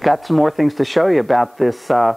got some more things to show you about this uh,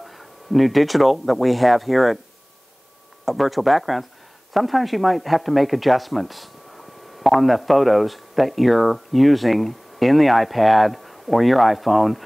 new digital that we have here at Virtual Backgrounds. Sometimes you might have to make adjustments on the photos that you're using in the iPad or your iPhone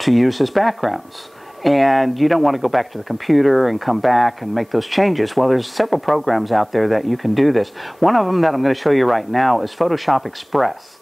to use as backgrounds. And you don't want to go back to the computer and come back and make those changes. Well, there's several programs out there that you can do this. One of them that I'm going to show you right now is Photoshop Express.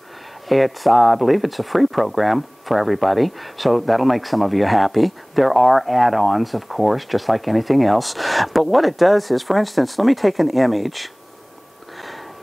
It's, uh, I believe it's a free program for everybody, so that'll make some of you happy. There are add-ons, of course, just like anything else. But what it does is, for instance, let me take an image,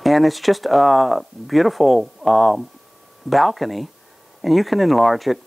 and it's just a beautiful um, balcony, and you can enlarge it,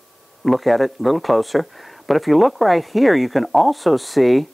look at it a little closer. But if you look right here, you can also see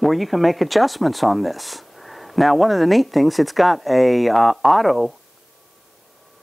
where you can make adjustments on this. Now, one of the neat things, it's got a uh, auto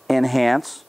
enhance,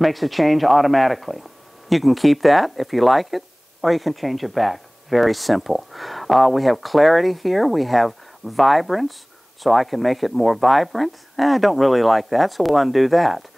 makes a change automatically. You can keep that if you like it, or you can change it back. Very simple. Uh, we have clarity here. We have vibrance, so I can make it more vibrant. Eh, I don't really like that, so we'll undo that.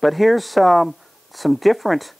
But here's um, some different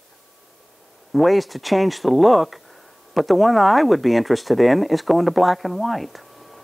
ways to change the look, but the one I would be interested in is going to black and white.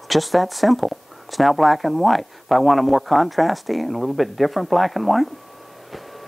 Just that simple. It's now black and white. If I want a more contrasty and a little bit different black and white,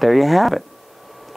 there you have it.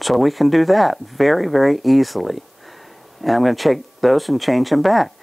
So we can do that very, very easily. And I'm going to take those and change them back.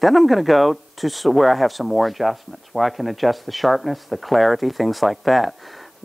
Then I'm going to go to where I have some more adjustments, where I can adjust the sharpness, the clarity, things like that.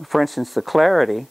For instance, the clarity,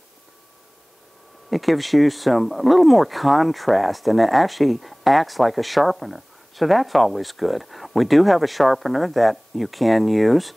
it gives you some a little more contrast and it actually acts like a sharpener. So that's always good. We do have a sharpener that you can use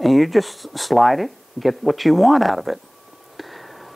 and you just slide it get what you want out of it.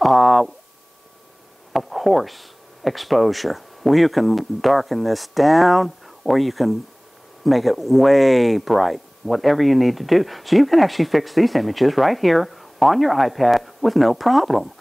Uh, of course, exposure. Well, you can darken this down or you can make it way bright, whatever you need to do. So you can actually fix these images right here on your iPad with no problem.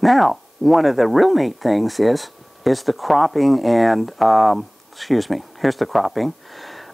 Now, one of the real neat things is, is the cropping and, um, excuse me, here's the cropping.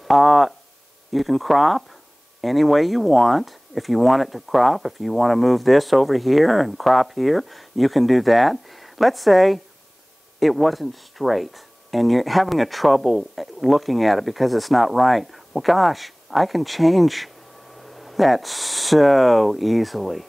Uh, you can crop any way you want. If you want it to crop, if you want to move this over here and crop here, you can do that. Let's say it wasn't straight and you're having a trouble looking at it because it's not right. Well, gosh, I can change that so easily.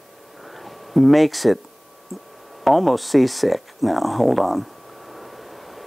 Makes it almost seasick. Now, hold on.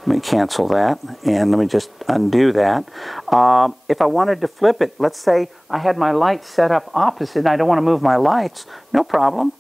Let me cancel that and let me just undo that. Um, if I wanted to flip it, let's say I had my lights set up opposite and I don't want to move my lights, no problem.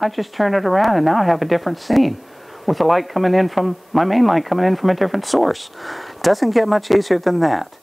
I just turn it around and now I have a different scene with the light coming in from, my main light coming in from a different source. Doesn't get much easier than that.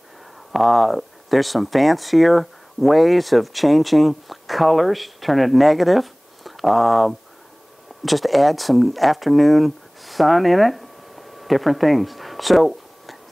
Uh, there's some fancier ways of changing colors, turn it negative. Uh, just add some afternoon sun in it, different things. So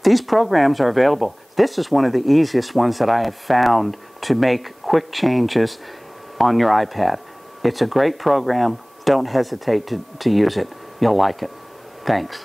these programs are available. This is one of the easiest ones that I have found to make quick changes on your iPad. It's a great program. Don't hesitate to, to use it. You'll like it. Thanks.